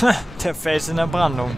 der Fels in der Brandung.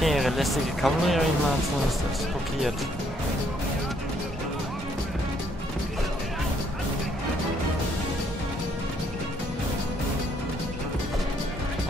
Okay, ihre lästige Kavallerie zumindest blockiert.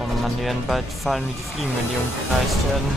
Oh Mann, die werden bald fallen wie die Fliegen, wenn die umkreist werden.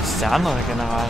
Das ist der andere General.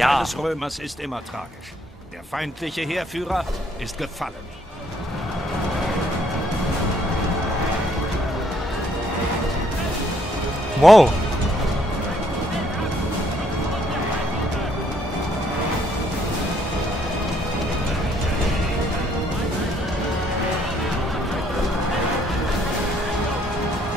Ja. eines Römers ist immer tragisch. Der feindliche Heerführer ist gefallen. Wow!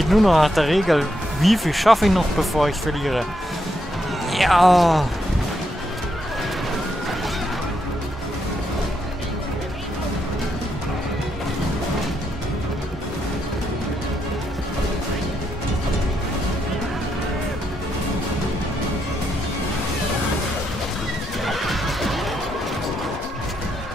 Geht nur noch nach der Regel. Wie viel schaffe ich noch, bevor ich verliere? Ja.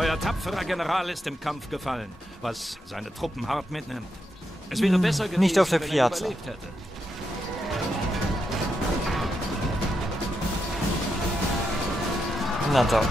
Euer tapferer General ist im Kampf gefallen, was seine Truppen hart mitnimmt. Es wäre besser gewesen, nicht auf der wenn er Piazza. überlebt hätte. Na toll.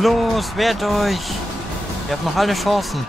Los, wehrt euch! Ihr habt noch alle Chancen.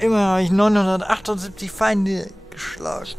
Immer habe ich 978 Feinde geschlagen.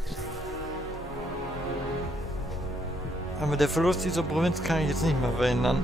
Aber der Verlust dieser Provinz kann ich jetzt nicht mehr verhindern.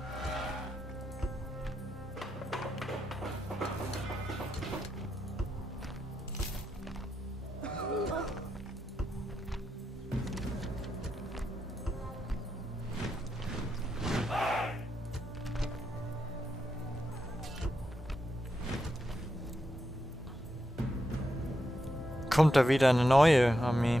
Kommt da wieder eine neue Armee?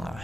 Ah.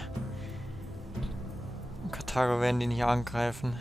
Karthago werden die nicht angreifen.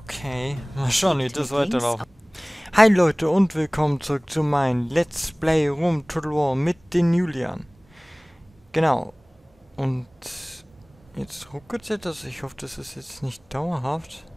Okay, mal schauen, wie das weiterläuft. Hi Leute und willkommen zurück zu meinem Let's Play Rum Total War mit den Julian. Genau. Und jetzt ruckelt es das. Ich hoffe, das ist jetzt nicht dauerhaft.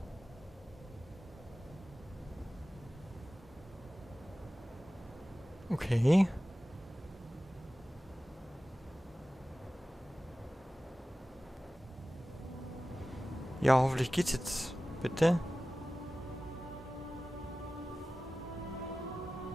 Okay. Ja, hoffentlich geht's jetzt. Bitte.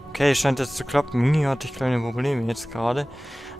Okay, scheint jetzt zu klappen. Hier hatte ich kleine Probleme jetzt gerade.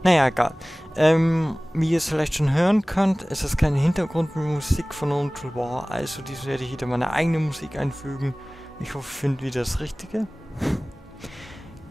Naja, egal. Ähm, wie ihr es vielleicht schon hören könnt, ist das keine Hintergrundmusik von Untool Also, dies werde ich wieder meine eigene Musik einfügen. Ich hoffe, ich finde wieder das Richtige.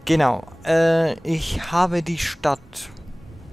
Genau. Äh, ich habe die Stadt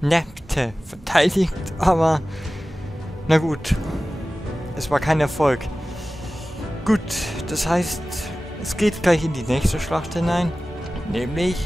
Nepte verteidigt, aber na gut. Es war kein Erfolg. Gut, das heißt, es geht gleich in die nächste Schlacht hinein. Nämlich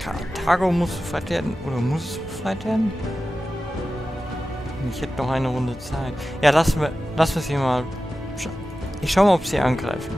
Karthago muss befreit werden. Oder muss es befreit werden? Ich hätte noch eine Runde Zeit. Ja, lassen wir, lassen wir sie mal. Ich schau mal, ob sie angreifen.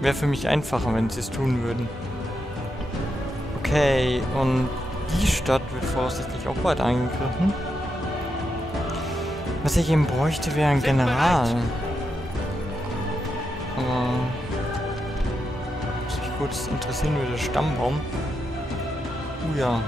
Wäre für mich einfacher, wenn sie es tun würden. Okay, und die Stadt wird voraussichtlich auch bald angegriffen. Was ich eben bräuchte, wäre ein General. Aber kurz interessieren würde, Stammbaum. Uh ja.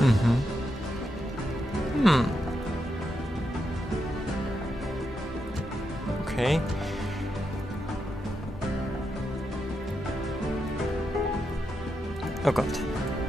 Mhm. Hm. Okay. Oh Gott.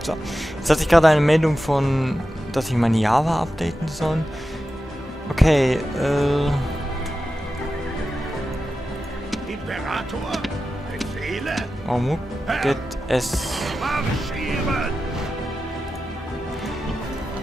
So. Jetzt hatte ich gerade eine Meldung von, dass ich meine Java updaten soll. Okay, äh... Imperator, Befehle? Warum geht es?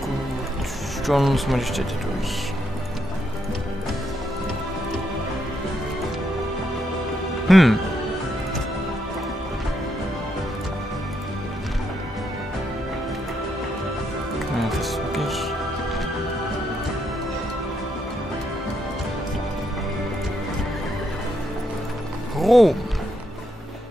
Gut, stören uns mal die Städte durch. Hm.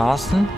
Straßen.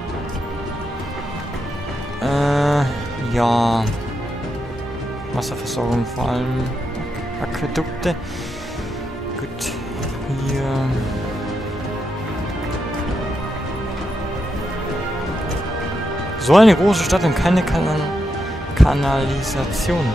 Äh, ja. Wasserversorgung vor allem. Aquädukte. Gut. Hier. So eine große Stadt und keine Kanal Kanalisation.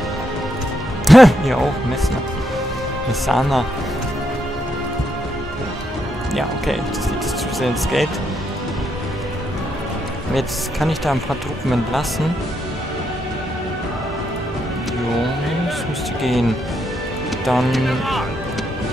Hier auch, Messner. Messana. Ja, okay, das geht jetzt zu sehr ins Geld. Jetzt kann ich da ein paar Truppen entlassen. Jo, das müsste gehen. Dann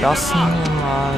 lassen wir mal...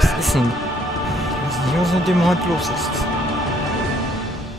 Was ist denn? nicht, was mit dem heute los ist.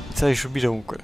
Jetzt habe ich schon wieder Huckel.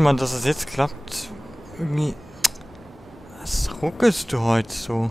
Man, dass es jetzt klappt. Irgendwie... Was ruckelst du heute so?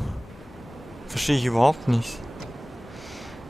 Verstehe ich überhaupt nicht.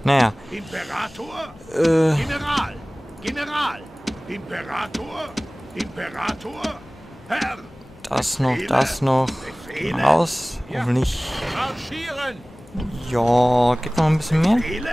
Naja. Imperator? Äh. General! General! Imperator! Imperator! Herr! Das noch, das noch. Raus. Hoffentlich. Ja, geht noch ein bisschen mehr? Hm.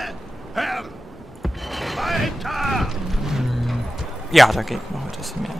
Ja, da geht noch ein bisschen mehr.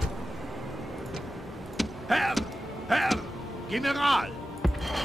Herr! Herr! General!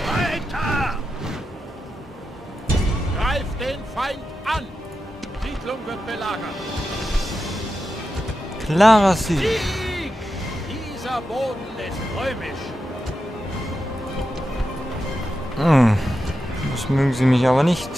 Weiter! Greif den Feind an! Siedlung wird belagert. Klarer Sieg! Sieg! Dieser Boden ist römisch. Hm. Das mögen sie mich aber nicht.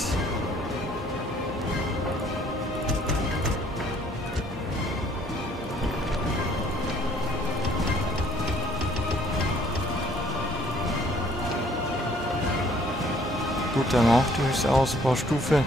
Dann auch höchste Ausbaustufe.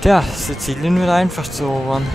Tja, Sizilien wird einfach zu erobern.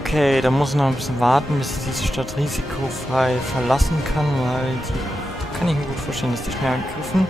Okay, da muss ich noch ein bisschen warten, bis ich diese Stadt risikofrei verlassen kann, weil die kann ich mir gut vorstellen, dass die schnell angegriffen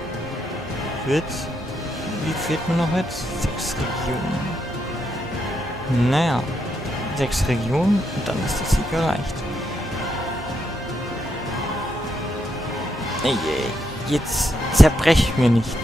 wird. Wie fehlt mir noch jetzt? Sechs Regionen. Naja, sechs Regionen und dann ist der Sieg erreicht. Jetzt zerbrech mir nicht.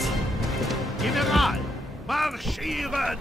General, marschieren!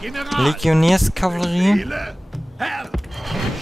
General! Legionärskavallerie? Herr!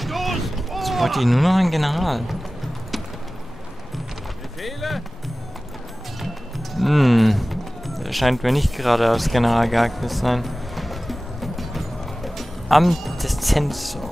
Vor! wollte ich nur noch einen General. Befehle? Hm. Der scheint mir nicht gerade als General geeignet zu sein. Amt des Zensors.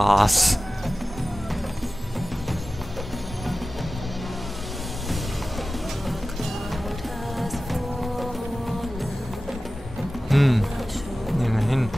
Fraß. Hm. Nehmen wir hin.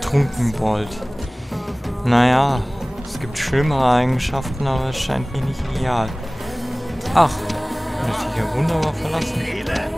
Trunkenbold. Naja, es gibt schlimmere Eigenschaften, aber es scheint mir nicht ideal. Ach, kann ich dich ja wunderbar verlassen.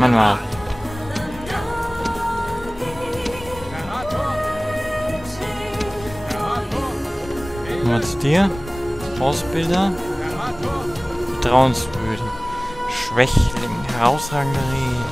Mann? Imperator? Mal zu dir. Ausbilder. Vertrauenswürdig. Schwächling. Herausragende Rede.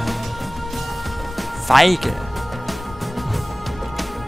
Feige.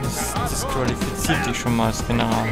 Das disqualifiziert dich schon mal als General.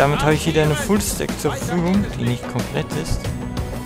Damit habe ich wieder eine Fullstack zur Verfügung, die nicht komplett ist.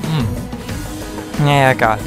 Hm. Naja, egal.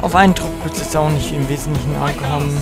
Auf einen Trupp wird es auch nicht im Wesentlichen ankommen.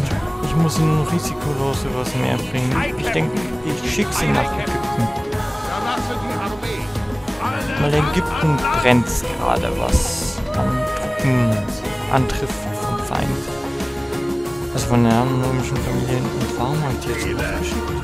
Ich muss ihn risikolos übers Meer bringen. Ich denke, ich schicke sie nach Ägypten. Weil Ägypten brennt gerade was an Truppen antrifft vom Feind. Also von der römischen Familie. Und warum habe ich die jetzt losgeschickt?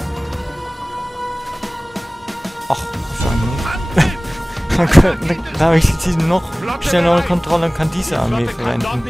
Schon nicht. Angriff! da habe ich jetzt die noch schnellere Kontrolle und kann diese Armee verwenden.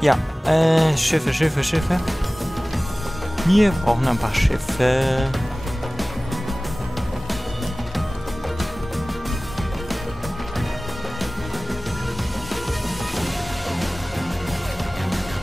Ja, äh, Schiffe, Schiffe, Schiffe. Wir brauchen ein paar Schiffe.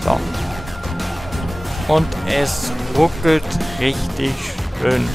So. Und es ruckelt richtig schön.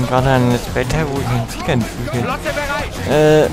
Und gerade ein Spellteil, wo ich einen. Flotte bereit! Äh,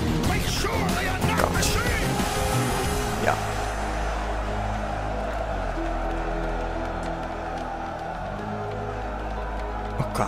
Gott. Ja. Oh Gott.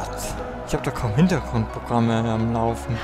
Ich habe da kaum Hintergrundprogramme am Laufen.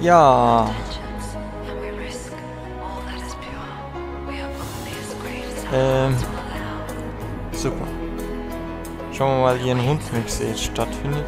Ja. Ähm. Super. Schauen wir mal, wie ein Rundmix jetzt stattfindet.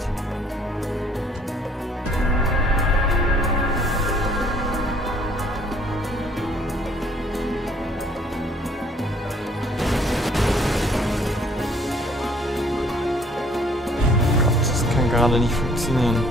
Gott, das kann gerade nicht funktionieren.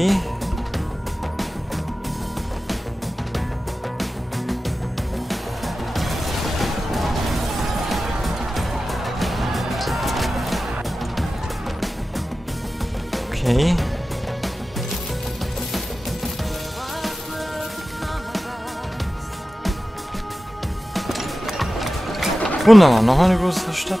Wunderbar, noch eine größere Stadt.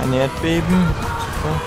Ein Erdbeben. Super.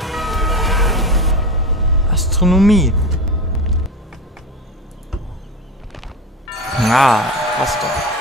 Astronomie. Ah, passt doch.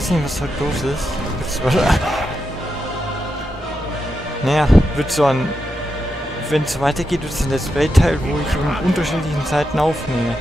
Weiß nicht, was heute los ist. Naja, wird so ein... Wenn es weitergeht, wird es ein Let's Play-Teil, wo ich in unterschiedlichen Zeiten aufnehme.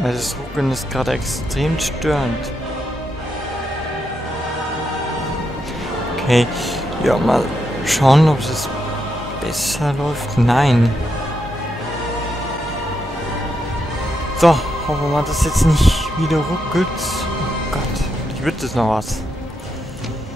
Weil das Ruckeln ist gerade extrem störend. Okay, ja, mal schauen, ob es besser läuft. Nein. So, hoffen wir dass jetzt nicht wieder ruckelt. Oh Gott, ich wird das noch was.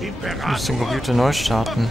Ich muss den Computer neu starten.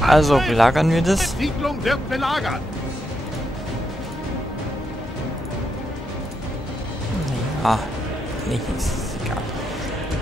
Also, belagern wir das? Siedlung wird belagert. Ah, nee, ist egal.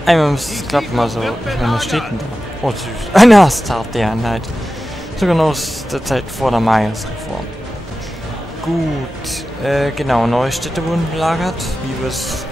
Einmal muss es klappen, also, ich meine, was steht denn da? Oh, süß. Eine Astart-Einheit. Sogar noch aus der Zeit vor der Majers-Reform. Gut, äh, genau, neue Städte wurden belagert, wie wir es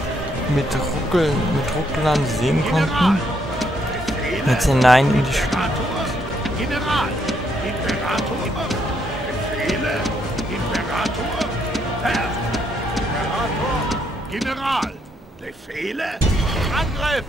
mit Ruckeln, mit Rucklern sehen konnten. Jetzt hinein in die Stadt. General, Befehle, Imperator, Herr, Imperator, General, Befehle, Angriff,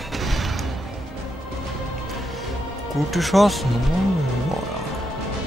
Gute Chancen. Ja.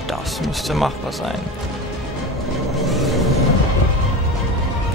Das müsste machbar sein.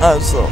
Also.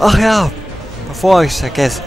Ach ja, bevor ich es vergesse.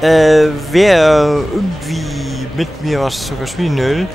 Äh, wer irgendwie mit mir was zu spielen will,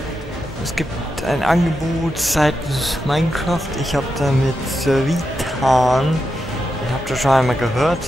es gibt ein Angebot seitens Minecraft. Ich habe da mit äh, Vitan, den habt ihr schon einmal gehört,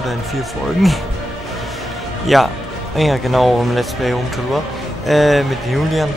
oder in vier Folgen. Ja, ja genau, im Let's Play Home Tour. Äh, mit Julian.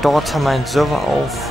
Dort haben wir einen Server auf.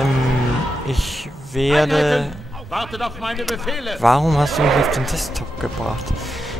Ähm, ich werde... Einheiten, wartet auf meine Befehle. Warum hast du mich auf den Desktop gebracht?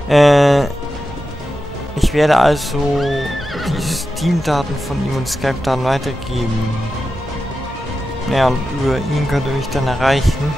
Äh, ich werde also die Steam-Daten von ihm und Skype-Daten weitergeben. Ja, und über ihn könnt ihr mich dann erreichen.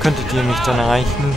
Könntet ihr mich dann erreichen.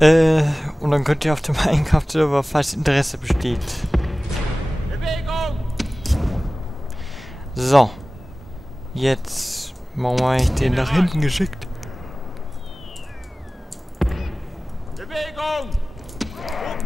Äh, und dann könnt ihr auf dem Minecraft-Server, falls Interesse besteht. Bewegung, So. Jetzt. Warum habe ich den nach hinten geschickt? Bewegung,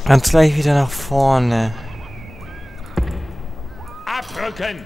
Ganz gleich wieder nach vorne. abrücken,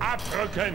abrücken,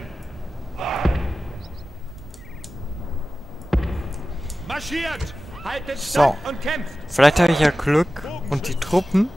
marschiert, haltet So. und kämpft. Vielleicht habe ich ja Glück und die Truppen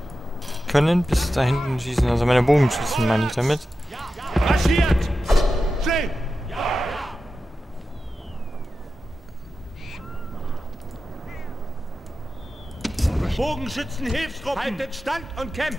können bis da hinten schießen. Also meine Bogenschützen meine ich damit. Marschiert! Bogenschützen Hilfstruppen! Haltet stand und kämpft!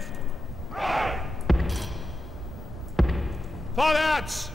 Vorwärts!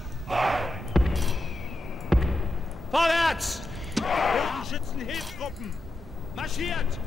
Vorwärts! Bogenschützen Hilfstruppen! Marschiert!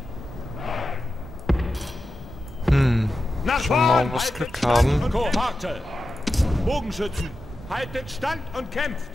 Nach Schon mal vorn! was Glück haben. Bogenschützen! Haltet Stand und kämpft!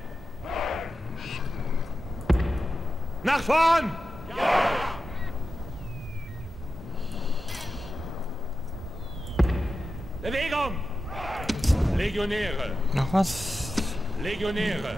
Nach vorn! Bewegung! Legionäre! Noch was? Legionäre!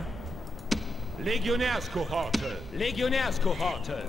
Legionärskohorte! Legionärskohorte!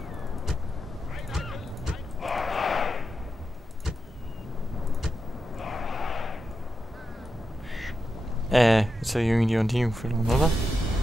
Äh, ist ja irgendwie die Orientierung verloren, oder?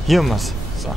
Hier haben wir's. So.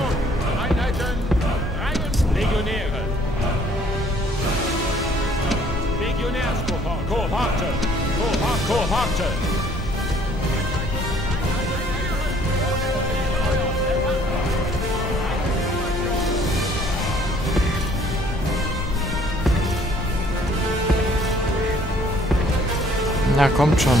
Na, kommt schon.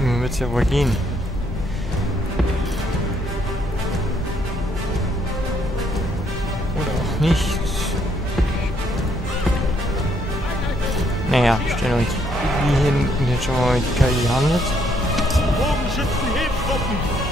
Nun wird's ja wohl gehen. Oder auch nicht. Naja, stellen euch wie hinten jetzt schon mal die KI handelt. Bogenschützen, Hilfstruppen!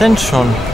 8% schon.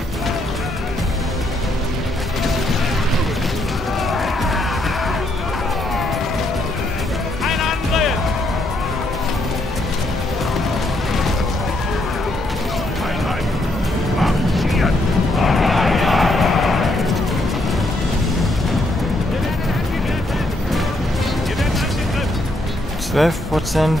12%.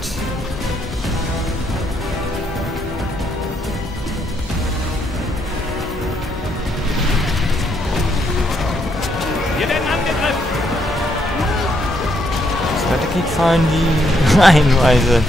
Wir werden angegriffen! Das weitergeht, fallen die reihenweise.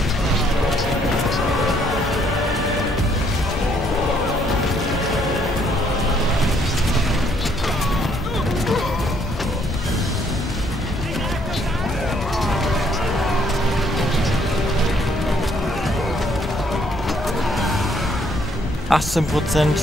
Achtzehn Prozent.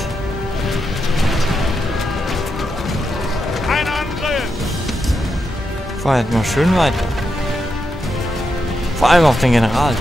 Ein Angriff! Fahr jetzt mal schön weiter. Vor allem auf den General.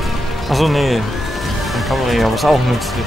Achso, nee. Ein Kavallerie, aber ist auch nützlich.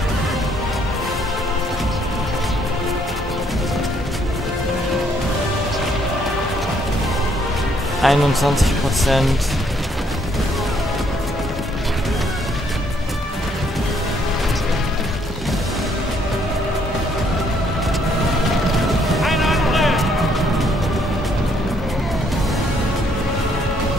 Einundzwanzig Prozent.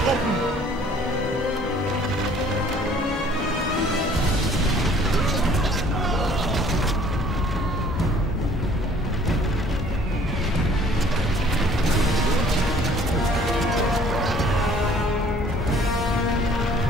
Hilfstruppen!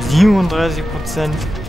Siebenunddreißig Prozent.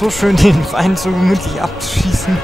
So schön, den Feind so gemütlich abzuschießen.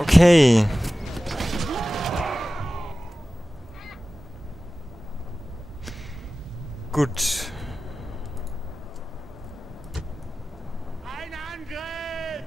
Okay. Gut. Ein Angriff!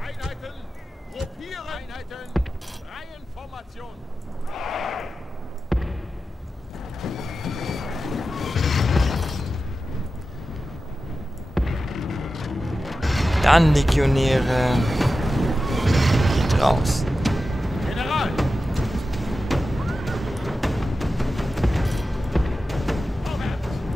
Einheiten, gruppieren! Einheiten, Reihenformation! Dann Legionäre. Geht raus. General!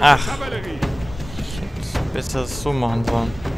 Ach. Ich hätte besser so machen sollen.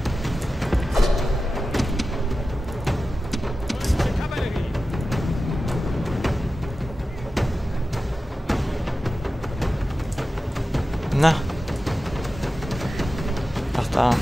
Da. Hm.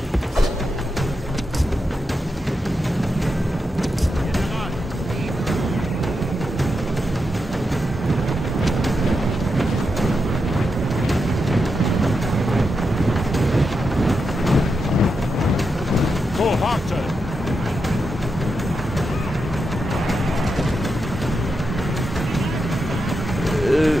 Äh.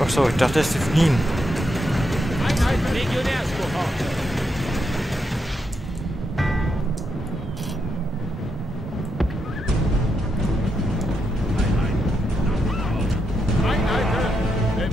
Ach so, ich dachte, es ist die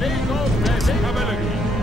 Bewegung der Kavallerie!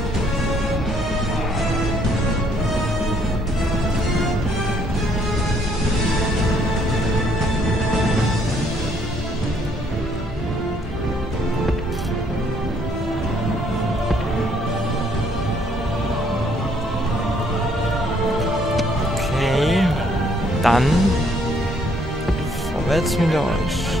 Vorwärts mit euch.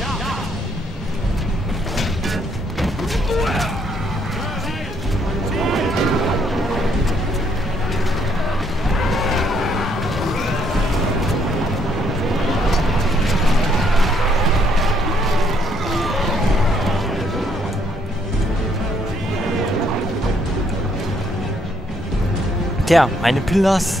Tja, meine Pillars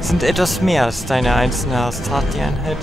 sind etwas mehr als deine einzelne Hastati-Einheit.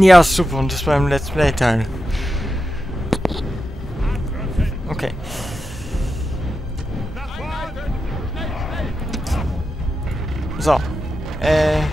Ja, super, und das beim Let's. Okay. Vorne! Schnell, schnell! So. Äh,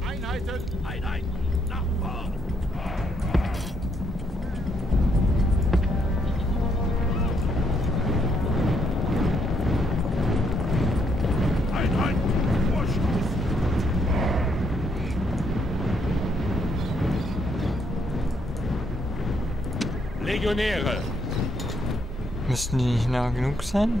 sein?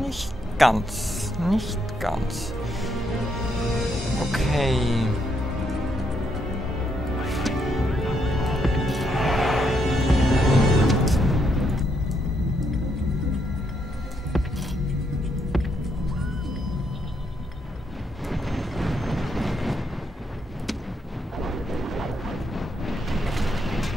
Nicht ganz. Nicht ganz. Okay.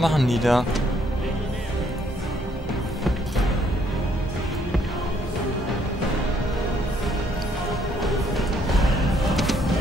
Machen die da?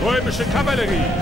Römische Kavallerie.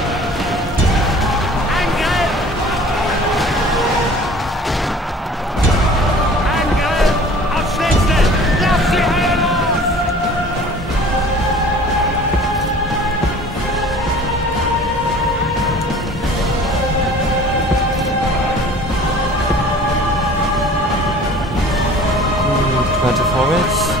Gut, weiter vorwärts.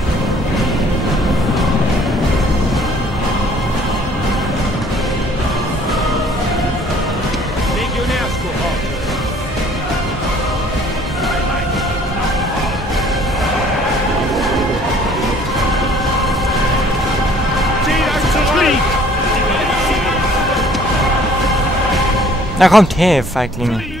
Na kommt her, Feiglinge. Flieht!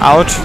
Autsch.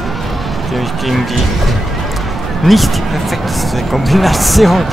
Die habe ich gegen die nicht die perfekteste Kombination.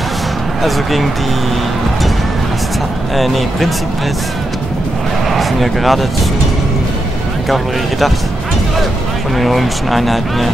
Also gegen die äh, nee, Principes sind ja geradezu Kavallerie gedacht. Von den römischen Einheiten her.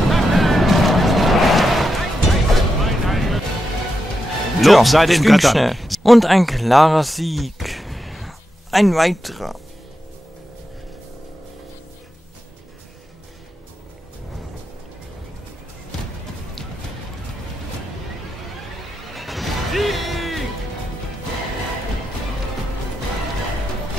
Lob sei das den Göttern. Und ein klarer Sieg. Ein weiterer.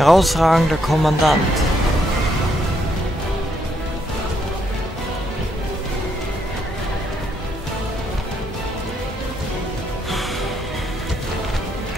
Herausragender Kommandant.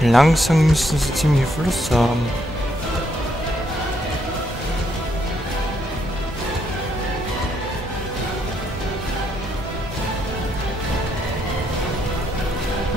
Langsam müssen sie ziemlich Fluss haben.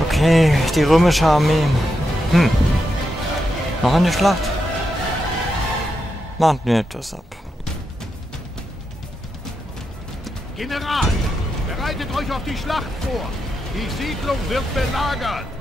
Okay, die römische Armee. Hm. Noch eine Schlacht? Warten wir etwas ab. General! Bereitet euch auf die Schlacht vor! Die Siedlung wird belagert!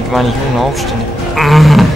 Damit meine ich ohne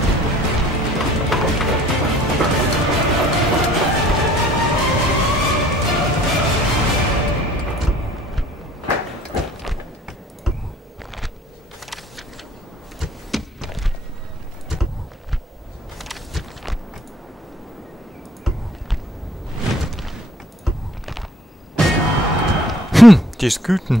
Die Sküten.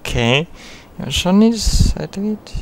Okay. Ja, schon die Seite geht.